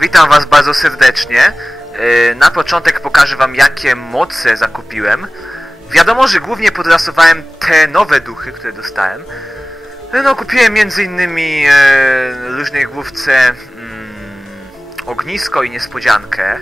Witam was bardzo serdecznie. Yy, Na początek pokażę wam jakie moce zakupiłem. Wiadomo, że głównie podrasowałem te nowe duchy, które dostałem. Yy, No, kupiłem innymi e, różnej główce mm, ognisko i niespodziankę.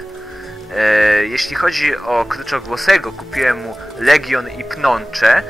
E, jeśli chodzi o Kruczogłosego, kupiłem mu Legion i Pnącze.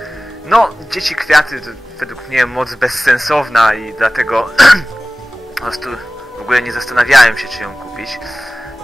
No, Dzieci Kwiaty to według mnie moc bezsensowna i dlatego po prostu w ogóle nie zastanawiałem się, czy ją kupić.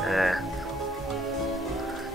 E,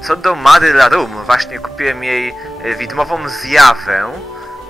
Co do Mary Larum, właśnie kupiłem jej e, widmową zjawę.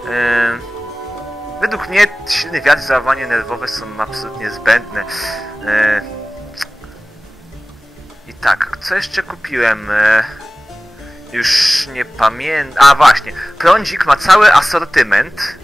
E, Według mnie silny wiatr i nerwowe są absolutnie zbędne. I tak, co jeszcze kupiłem? Już nie pamiętam. A właśnie, prądzik ma cały asortyment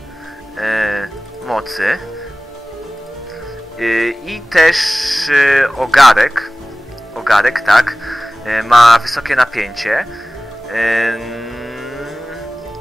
mocy. I też y, ogarek, ogarek, tak, y, ma wysokie napięcie.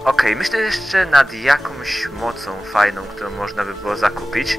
Okej, myślę jeszcze nad jakąś mocą fajną, którą można by było zakupić.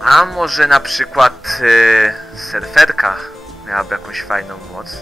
A może na przykład y, surferka miałaby jakąś fajną moc.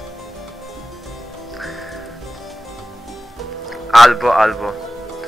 Albo, albo.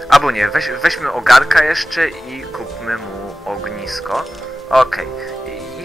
Albo nie, weź, weźmy ogarka jeszcze i kupmy mu ognisko. Okej.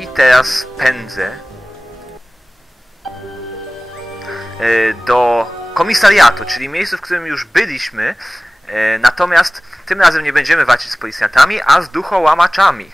I, teraz pędzę y, do komisariatu, czyli miejscu, w którym już byliśmy. y, Natomiast tym razem nie będziemy walczyć z policjantami, a z duchołamaczami.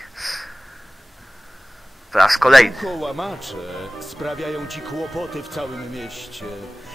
Po raz kolejny. Kołamacze sprawiają ci kłopoty w całym mieście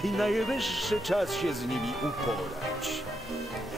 i najwyższy czas się z nimi uporać.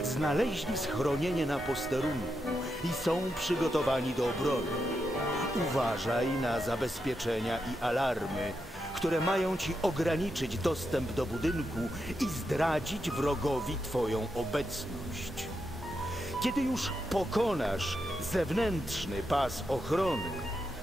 Znaleźli schronienie na posterunku i są przygotowani do obrony. Uważaj na zabezpieczenia i alarmy, które mają ci ograniczyć dostęp do budynku i zdradzić wrogowi twoją obecność. Kiedy już pokonasz zewnętrzny pas ochrony,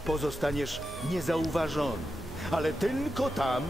pozostaniesz niezauważony, ale tylko tam,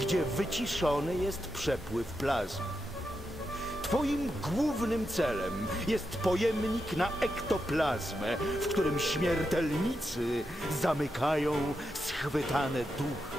gdzie wyciszony jest przepływ plazmy. Twoim głównym celem jest pojemnik na ektoplazmę, w którym śmiertelnicy zamykają schwytane duchy.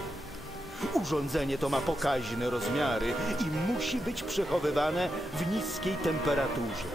Urządzenie to ma pokaźne rozmiary i musi być przechowywane w niskiej temperaturze.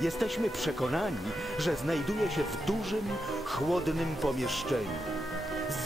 Jesteśmy przekonani, że znajduje się w dużym, chłodnym pomieszczeniu.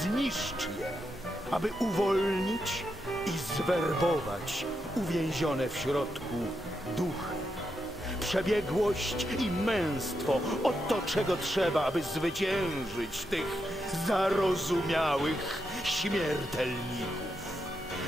Zniszcz je, aby uwolnić i zwerbować uwięzione w środku duchy. Przebiegłość i męstwo oto czego trzeba, aby zwyciężyć tych zarozumiałych śmiertelników.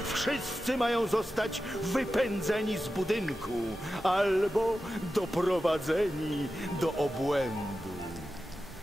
Wszyscy mają zostać wypędzeni z budynku albo doprowadzeni do obłędu.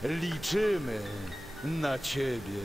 Liczymy na ciebie.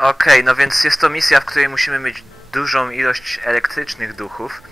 Okej, no więc jest to misja, w której musimy mieć dużą ilość elektrycznych duchów.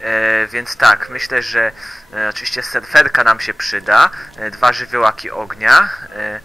E, więc tak, myślę, że e, oczywiście surferka nam się przyda. E, dwa żywiołaki ognia. E,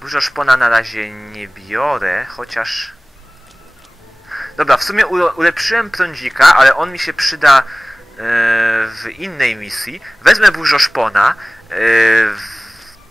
dużo szpona na razie nie biorę, chociaż... Dobra, w sumie ule ulepszyłem prądzika, ale on mi się przyda e, w innej misji. Wezmę burzo szpona. E,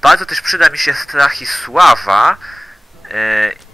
bardzo też przyda mi się Strachisława. E,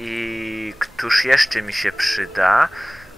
I któż jeszcze mi się przyda?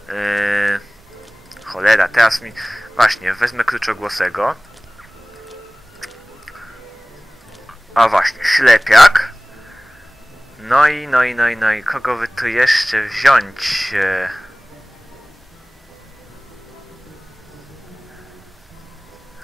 E, cholera, teraz mi... Właśnie, wezmę kluczogłosego. A właśnie, ślepiak. No i, no i, no i, no i, kogo by tu jeszcze wziąć?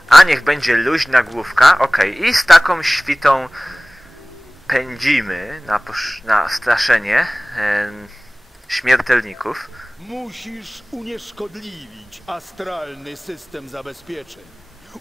A niech będzie luźna główka, okej. I z taką świtą pędzimy na, na straszenie em, śmiertelników. Musisz unieszkodliwić astralny system zabezpieczeń,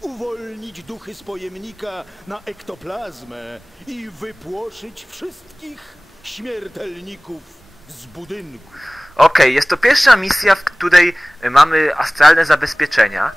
uwolnić duchy z pojemnika na ektoplazmę i wypłoszyć wszystkich śmiertelników z budynku. Okej, jest to pierwsza misja, w której mamy astralne zabezpieczenia.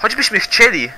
Choćbyśmy chcieli,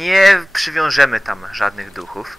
nie przywiążemy tam żadnych duchów.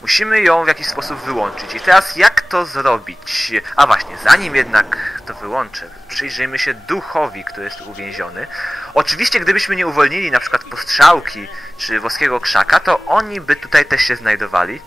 Musimy ją w jakiś sposób wyłączyć. I teraz jak to zrobić? A właśnie, zanim jednak to wyłączę, przyjrzyjmy się duchowi, który jest uwięziony. Oczywiście, gdybyśmy nie uwolnili na przykład postrzałki czy włoskiego krzaka, to oni by tutaj też się znajdowali.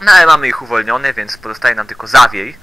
No ale mamy ich uwolnione, więc pozostaje nam tylko zawiej.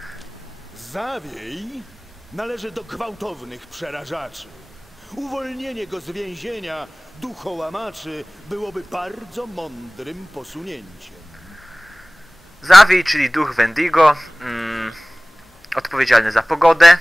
Zawiej należy do gwałtownych przerażaczy. Uwolnienie go z więzienia duchołamaczy byłoby bardzo mądrym posunięciem. Zawiej, czyli duch Wendigo, mm, odpowiedzialny za pogodę.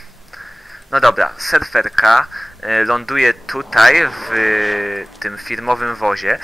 No dobra, surferka y, ląduje tutaj w y, tym firmowym wozie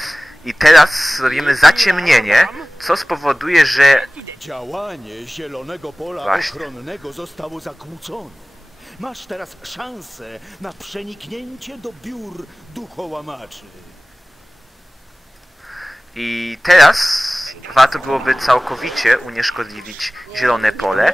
i teraz robimy zaciemnienie, co spowoduje, że Działanie zielonego pola Właśnie. ochronnego zostało zakłócone. Masz teraz szansę na przeniknięcie do biur duchołamaczy. i teraz warto byłoby całkowicie unieszkodliwić zielone pole.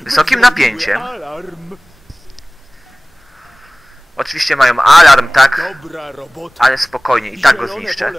Wysokim napięciem. Oczywiście mają alarm, tak, ale spokojnie, i tak go zniszczę.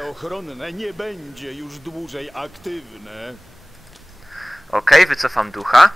Okej, wycofam ducha.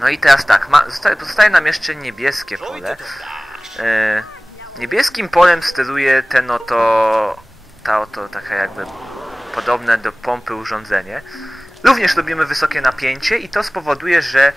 No i teraz tak, ma, zostaje, pozostaje nam jeszcze niebieskie pole. E, niebieskim polem steruje ten oto, ta oto taka jakby podobne do pompy urządzenie. Również robimy wysokie napięcie i to spowoduje, że,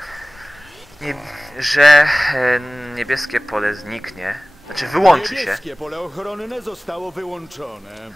nie, że e, niebieskie pole zniknie. Znaczy wyłączy się. Niebieskie pole ochronne zostało wyłączone.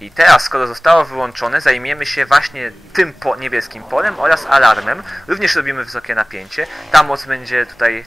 I teraz, skoro zostało wyłączone, zajmiemy się właśnie tym po niebieskim polem oraz alarmem. Również robimy wysokie napięcie. Ta moc będzie tutaj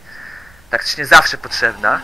praktycznie zawsze potrzebna.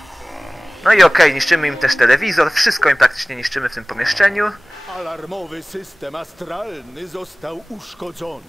No i okej, niszczymy im też telewizor, wszystko im praktycznie niszczymy w tym pomieszczeniu. Alarmowy system astralny został uszkodzony.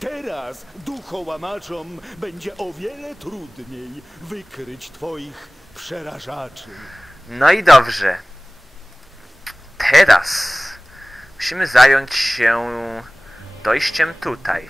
Teraz duchołamaczom będzie o wiele trudniej wykryć twoich przerażaczy. No i dobrze. Teraz musimy zająć się dojściem tutaj.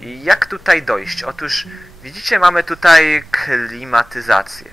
I jak tutaj dojść? Otóż widzicie, mamy tutaj klimatyzację.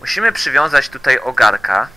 Musimy przywiązać tutaj ogarka.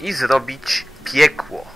I zrobić piekło.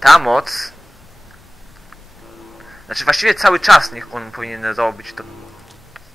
Ta moc... Znaczy właściwie cały czas niech on powinien robić to...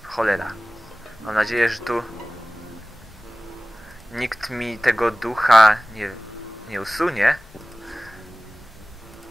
Cholera. Mam nadzieję, że tu nikt mi tego ducha nie, nie usunie.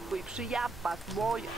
Twój przyjapas moja.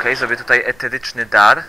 Okej, zrobię tutaj eteryczny dar.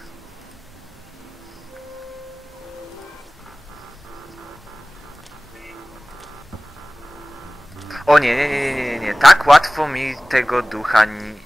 O nie, nie, nie, nie, nie, nie. Tak łatwo mi tego ducha ni,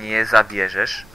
nie zabierzesz.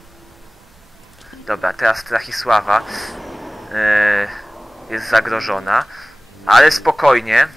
Dobra, teraz Trachisława e, jest zagrożona. Ale spokojnie.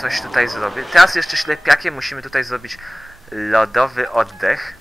Coś tutaj zrobię. Teraz jeszcze ślepiakiem musimy tutaj zrobić lodowy oddech.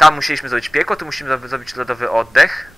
Tam musieliśmy zrobić piekło, tu musimy zro- zrobić lodowy oddech.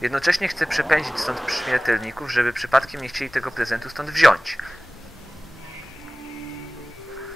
Jednocześnie chcę przepędzić stąd śmiertelników, żeby przypadkiem nie chcieli tego prezentu stąd wziąć.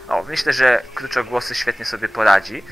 O, myślę, że kluczogłosy świetnie sobie poradzi.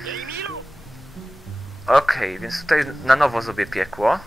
Okej, więc tutaj na nowo zrobię piekło.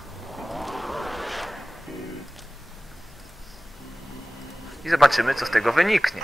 I zobaczymy, co z tego wyniknie.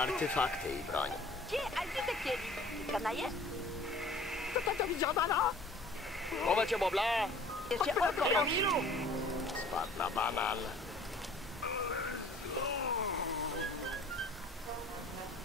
Artefakty i broń. Gdzie, a gdzie te kieli? Kanaje? To to to widziała, no? Chować obobla! Jeszcze oko, Spadł na banan.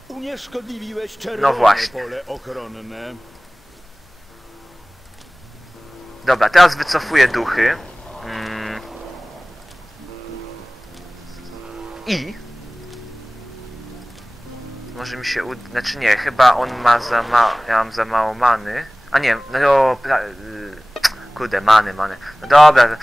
Unieszkodliwiłeś No czerwone właśnie. pole ochronne. Dobra, teraz wycofuję duchy. Mm. I... Może mi się uda... Znaczy nie, chyba on ma za mało... Ja mam za mało many. A nie, no... pra- y, Kurde, many, many. No dobra,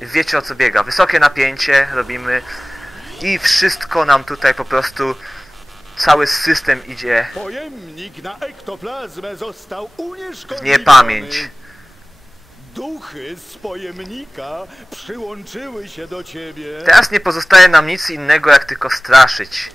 wiecie o co biega. Wysokie napięcie robimy i wszystko nam tutaj po prostu... Cały system idzie Pojemnik na ektoplazmę został unieszkodliwiony. niepamięć. Duchy z pojemnika przyłączyły się do ciebie. Teraz nie pozostaje nam nic innego, jak tylko straszyć.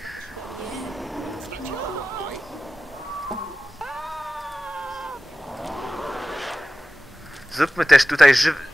Zróbmy też tutaj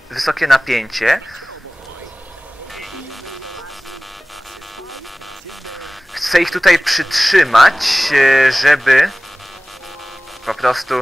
wysokie napięcie. Chcę ich tutaj przytrzymać, e, żeby po prostu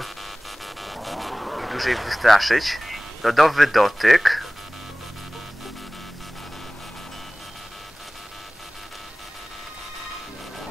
ich dłużej wystraszyć. Lodowy dotyk.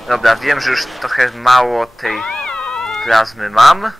Dobra, wiem, że już trochę mało tej plazmy mam.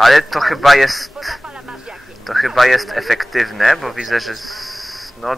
Ale to chyba jest... To chyba jest efektywne, bo widzę, że... z- No...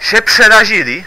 Się przerazili.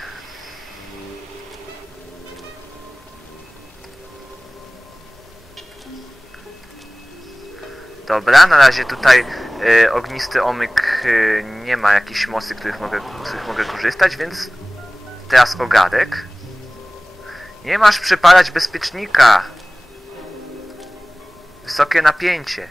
Dobra, na razie tutaj y, ognisty omyk y, nie ma jakichś mocy, których mogę, z których mogę korzystać, więc teraz ogadek. Nie masz przypalać bezpiecznika. Wysokie napięcie.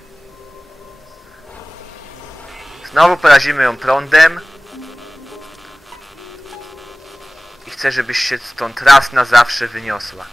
Znowu porazimy ją prądem. I chcę, żebyś się stąd raz na zawsze wyniosła.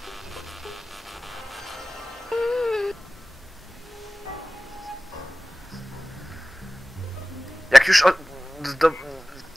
Jak już o,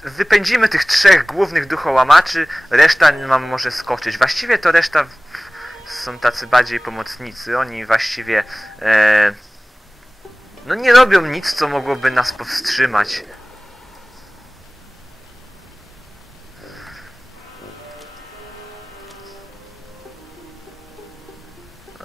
wypędzimy tych trzech głównych duchołamaczy, reszta nam może skoczyć. Właściwie to reszta są tacy bardziej pomocnicy. Oni właściwie e, no nie robią nic, co mogłoby nas powstrzymać.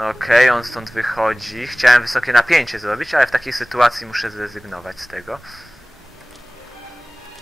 Okej, on stąd wychodzi. Chciałem wysokie napięcie zrobić, ale w takiej sytuacji muszę zrezygnować z tego.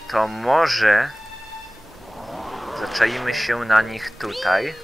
To może zaczaimy się na nich tutaj.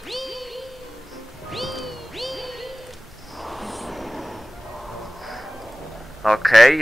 Okej,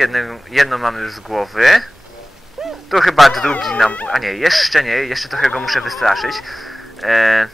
jedno mamy już z głowy. Tu chyba drugi nam... A nie, jeszcze nie, jeszcze trochę go muszę wystraszyć. E...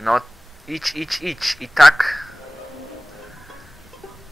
No, idź, idź, idź. I tak...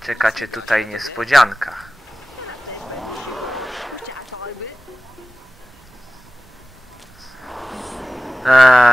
Czekacie tutaj niespodzianka.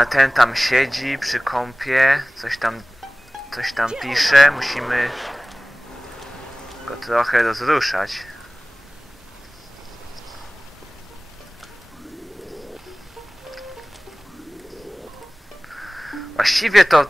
Ten tam siedzi przy kąpie, coś tam, coś tam pisze, musimy go trochę rozruszać. Właściwie to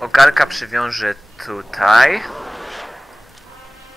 ogarka przywiążę tutaj.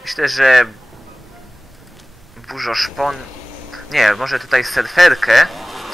Myślę, że burzoszpon... Nie, może tutaj surferkę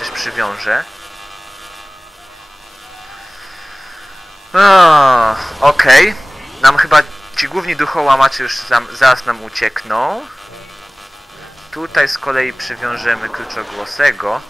też przywiążę. O, Okej. Nam chyba ci główni duchołamacze już zam, zaraz nam uciekną. Tutaj z kolei przywiążemy kluczogłosego.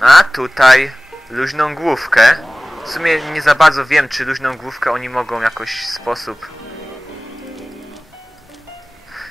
A tutaj luźną główkę. W sumie nie za bardzo wiem, czy luźną główkę oni mogą jakoś sposób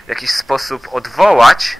w jakiś sposób odwołać.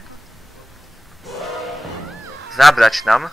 Zabrać nam.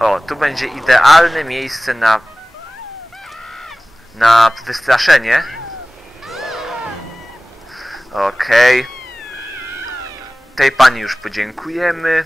O, tu będzie idealne miejsce na na wystraszenie. Okej. Okay. Tej pani już podziękujemy.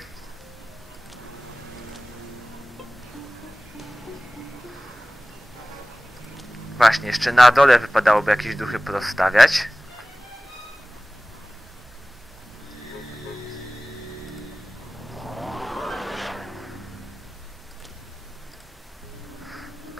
Właśnie, jeszcze na dole wypadałoby jakieś duchy porozstawiać.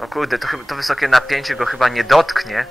O kurde, to, to wysokie napięcie go chyba nie dotknie.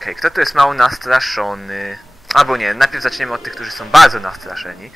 Okej, kto tu jest mało nastraszony? Albo nie, najpierw zaczniemy od tych, którzy są bardzo nastraszeni.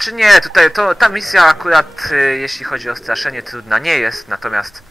Znaczy nie, tutaj to, ta misja akurat, y, jeśli chodzi o straszenie, trudna nie jest, natomiast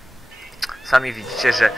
sami widzicie, że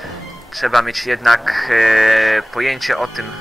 trzeba mieć jednak e, pojęcie o tym,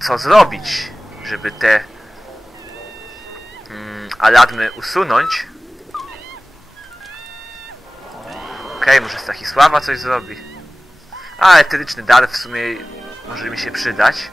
co zrobić, żeby te mm, alarmy usunąć. Okej, może Stanisława coś zrobi. A, eteryczny dar w sumie może mi się przydać.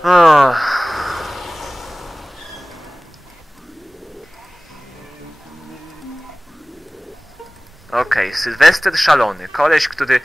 Okej, okay. Sylwester Szalony. Koleś, który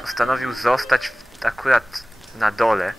postanowił zostać w, akurat na dole.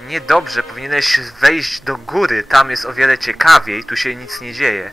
Niedobrze, powinieneś wejść do góry, tam jest o wiele ciekawiej, tu się nic nie dzieje.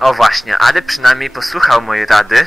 O właśnie, ale przynajmniej posłuchał mojej rady.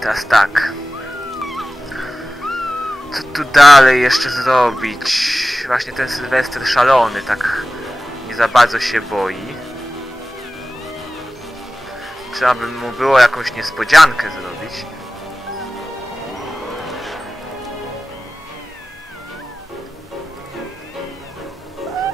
Teraz tak. Co tu dalej jeszcze zrobić? Właśnie ten Sylwester szalony tak nie za bardzo się boi. Trzeba by mu było jakąś niespodziankę zrobić.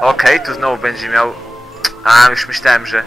Okej, tu znowu będzie miał... A, już myślałem, że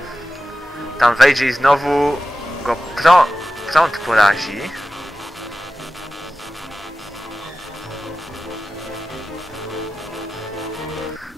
tam wejdzie i znowu go prą prąd porazi.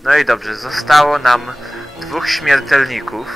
No i dobrze, zostało nam dwóch śmiertelników.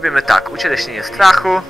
Robimy tak, ucieleśnienie strachu.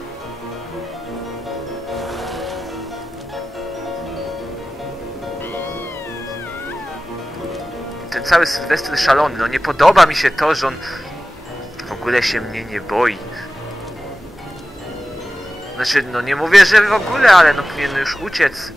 Ten cały Sylwester szalony, no nie podoba mi się to, że on w ogóle się mnie nie boi. Znaczy, no nie mówię, że w ogóle, ale no powinien już uciec.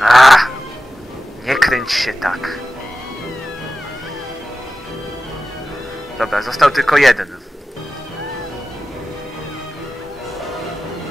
A, nie kręć się tak. Dobra, został tylko jeden.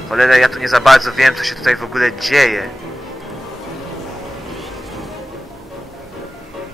Cholera, ja tu nie za bardzo wiem, co się tutaj w ogóle dzieje.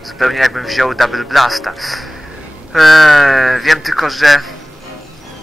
Zupełnie jakbym wziął Double Blasta. Eee, wiem tylko, że...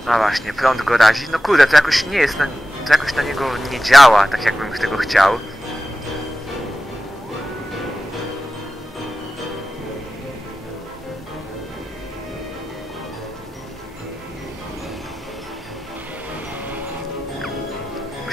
No właśnie, prąd go razi. No kurde, to jakoś nie jest na... To jakoś na niego nie działa, tak jakbym tego chciał.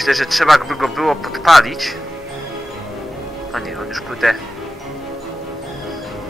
Myślę, że trzeba by go było podpalić. A nie, on już kurde...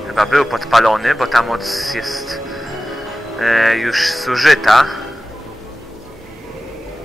Chyba był podpalony, bo ta moc jest e, już zużyta.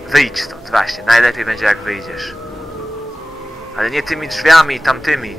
Wyjdź stąd, właśnie. Najlepiej będzie jak wyjdziesz. Ale nie tymi drzwiami, tamtymi.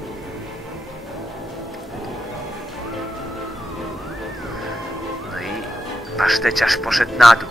No i paszteciarz poszedł na dół.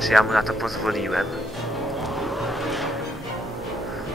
Czy ja mu na to pozwoliłem?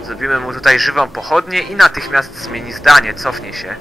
Zrobimy mu tutaj żywą pochodnię i natychmiast zmieni zdanie, cofnie się.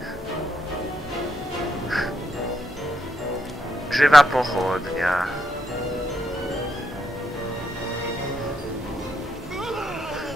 Żywa pochodnia.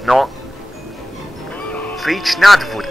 No. Wyjdź na dwór.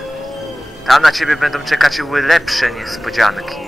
Tam na ciebie będą czekać lepsze niespodzianki.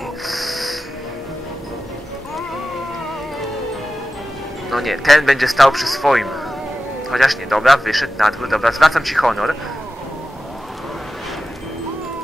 No nie, ten będzie stał przy swoim. Chociaż nie, dobra, wyszedł na dwór, dobra, zwracam ci honor.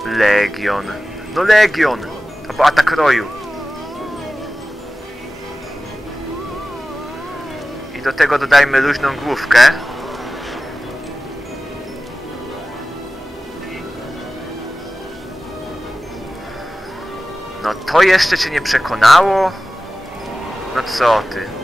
Legion. No Legion! Albo atak roju. I do tego dodajmy luźną główkę. No to jeszcze cię nie przekonało? No co ty?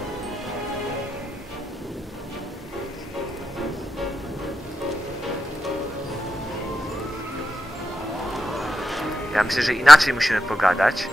Myślę, że inaczej musimy pogadać.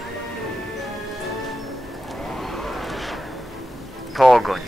Pogoń.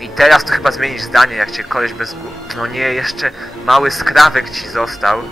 I teraz to chyba zmienisz zdanie, jak cię koleś bez... No nie, jeszcze mały skrawek ci został.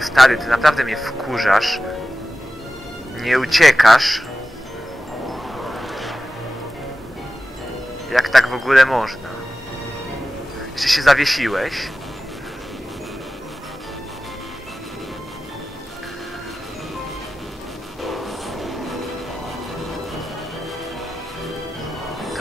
Stary, ty naprawdę mnie wkurzasz. Nie uciekasz. Jak tak w ogóle można? Jeszcze się zawiesiłeś.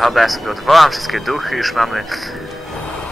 Dobra, ja sobie odwołam wszystkie duchy, już mamy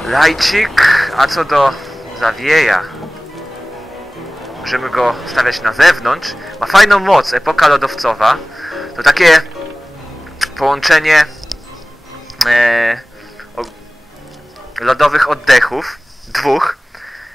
lajcik. a co do zawieja, możemy go stawiać na zewnątrz. Ma fajną moc, epoka lodowcowa. To takie połączenie e, o, lodowych oddechów, dwóch.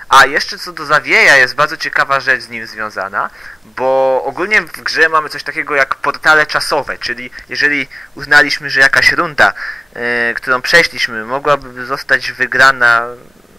A jeszcze co do zawieja jest bardzo ciekawa rzecz z nim związana, bo ogólnie w grze mamy coś takiego jak portale czasowe, czyli jeżeli uznaliśmy, że jakaś runda, e, którą przeszliśmy, mogłaby zostać wygrana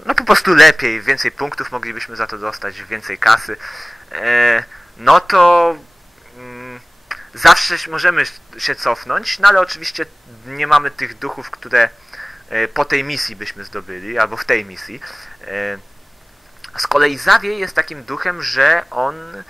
no po prostu lepiej, więcej punktów moglibyśmy za to dostać, więcej kasy, e, no to mm, zawsze możemy się cofnąć, no ale oczywiście nie mamy tych duchów, które e, po tej misji byśmy zdobyli, albo w tej misji. E, z kolei Zawiej jest takim duchem, że on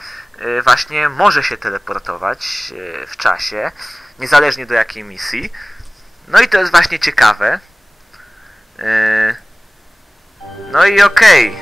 właśnie może się teleportować w czasie, niezależnie do jakiej misji. No i to jest właśnie ciekawe. No i okej.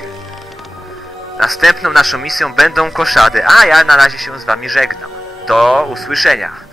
Następną naszą misją będą koszady, a ja na razie się z wami żegnam. Do usłyszenia.